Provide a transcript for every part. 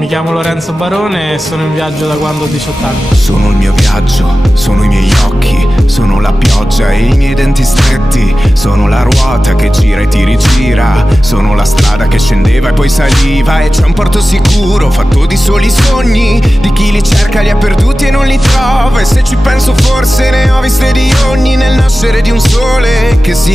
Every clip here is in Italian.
Mi chiamo Lorenzo Barone e sono in viaggio da quando ho 18 anni. Sono il mio viaggio, sono i miei occhi, sono la pioggia e i miei denti stretti, sono la ruota che gira e ti rigira, sono la strada che scendeva e poi saliva e c'è un porto sicuro fatto di soli sogni, di chi li cerca li ha perduti e non li trova e se ci penso forse ne ho viste di ogni nel nascere di un sole che si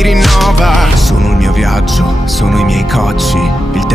rinnova. Sono il mio viaggio, sono i miei cocci, il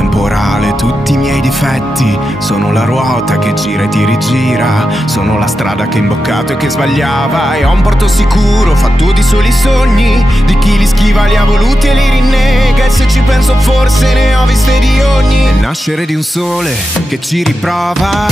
temporale, tutti i miei difetti. Sono la ruota che gira e ti rigira. Sono la strada che imboccato e che sbagliava. E ho un porto sicuro fatto di soli sogni. Di chi li schiva li ha voluti e li rinnega. E se ci penso forse ne ho viste di ogni. Nel nascere di un sole che ci riprova.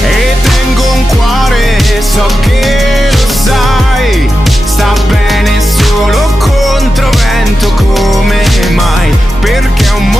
E tengo un cuore, so che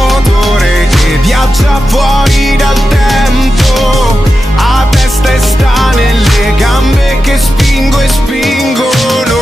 motore che viaggia fuori dal tempo. A testa e sta nelle gambe che spingo e spingono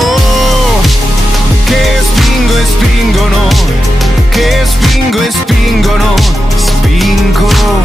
Che spingo e spingono Che spingo e spingono Spingono.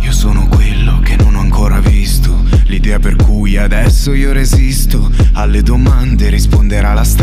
Io sono quello che non ho ancora visto, l'idea per cui adesso io resisto alle domande risponderà la strada,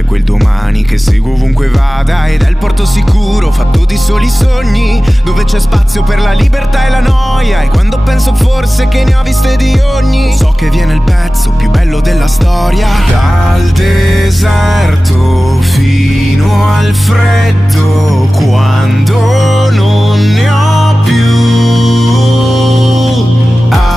è quel domani che seguo ovunque vada ed è il porto sicuro fatto di soli sogni, dove c'è spazio per la libertà e la noia. E quando penso forse che ne ho viste di ogni, so che viene il pezzo più bello della storia, dal deserto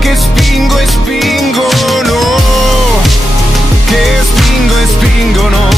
che spingo e spingono Che spingo e spingono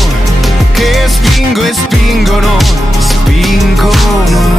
Che spingo e spingono Spingono.